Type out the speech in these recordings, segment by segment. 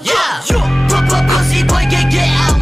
Yeah, pussy boy can get out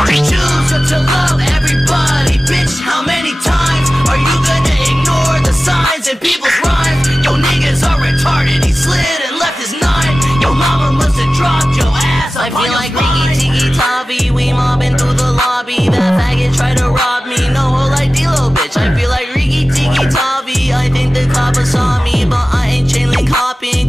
choose to, to love everybody? Bitch, how many times are you gonna ignore the signs in people's rhymes? Yo, niggas are retarded. He slid and left his nine. Yo, mama must have dropped your ass. I feel like Rikki-Tikki-Tavi. We mobbing through the lobby. That faggot tried to rob me. No whole like D-Lo, oh, bitch. I feel like Rikki-Tikki-Tavi. I think the coppers saw me, but I ain't chain link hopping.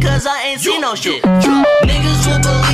Cause I ain't seen no shit. Niggas will believe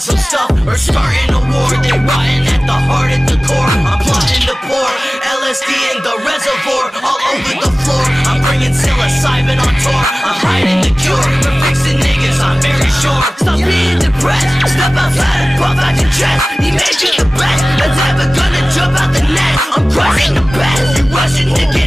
selling some stuff or starting a war. They rotten at the heart, at the core. I'm plotting to pour LSD in the reservoir, all over the floor. I'm bringing psilocybin on tour. I'm hiding the cure for fixing niggas. I'm very sure. Stop being depressed. Step outside and puff out your chest. He made you the best that's ever gonna jump out the net. I'm crushing the best. You rushing to get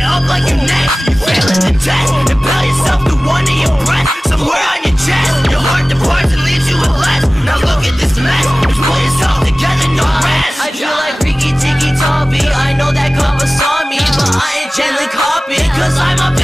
gently copy Cause I'm a